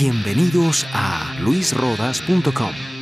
Bienvenidos a luisrodas.com.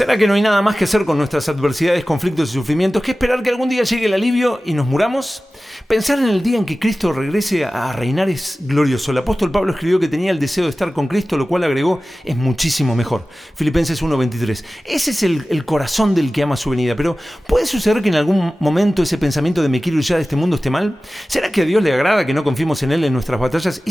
¿Será que no hay nada más que hacer con nuestras adversidades, conflictos y sufrimientos que esperar que algún día llegue el alivio y nos muramos? Pensar en el día en que Cristo regrese a reinar es glorioso. El apóstol Pablo escribió que tenía el deseo de estar con Cristo, lo cual agregó es muchísimo mejor. Filipenses 1:23. Ese es el, corazón del que ama su venida. Pero ¿puede suceder que en algún momento ese pensamiento de me quiero ir de este mundo esté mal? ¿Será que a Dios le agrada que no confiemos en Él en nuestras batallas y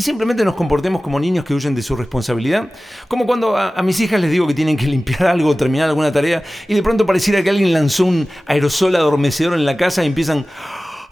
simplemente nos comportemos como niños que huyen de su responsabilidad? Como cuando a, a mis hijas les digo que tienen que limpiar algo o terminar algo una tarea y de pronto pareciera que alguien lanzó un aerosol adormecedor en la casa y empiezan,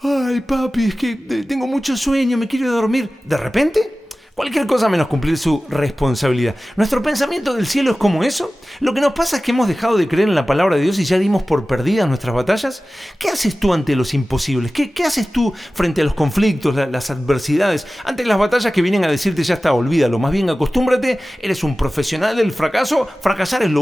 ay papi, es que tengo mucho sueño, me quiero dormir. De repente Cualquier cosa menos cumplir su responsabilidad. ¿Nuestro pensamiento del cielo es como eso? ¿Lo que nos pasa es que hemos dejado de creer en la palabra de Dios y ya dimos por perdidas nuestras batallas? ¿Qué haces tú ante los imposibles? ¿Qué, haces tú frente a los conflictos, la, las adversidades, ante las batallas que vienen a decirte ya está, olvídalo? Más bien acostúmbrate, eres un profesional del fracaso, fracasar es lo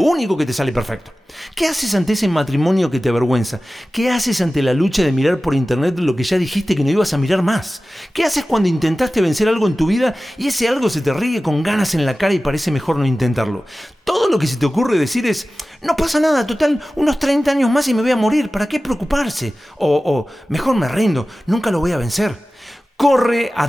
único que te sale perfecto. ¿Qué haces ante ese matrimonio que te avergüenza? ¿Qué haces ante la lucha de mirar por internet lo que ya dijiste que no ibas a mirar más? ¿Qué haces cuando intentaste vencer algo en tu vida ese algo se te ríe con ganas en la cara y parece mejor no intentarlo. Todo lo que se te ocurre decir es, no pasa nada, total, unos 30 años más y me voy a morir, ¿para qué preocuparse? O, o mejor me rindo, nunca lo voy a vencer. Corre a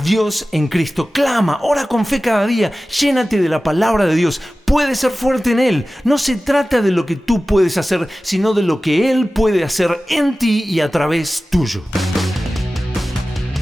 Dios en Cristo, clama, ora con fe cada día, llénate de la palabra de Dios, puedes ser fuerte en Él. No se trata de lo que tú puedes hacer, sino de lo que Él puede hacer en ti y a través tuyo.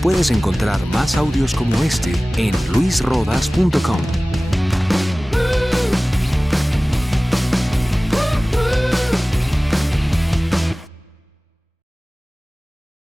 Puedes encontrar más audios como este en luisrodas.com.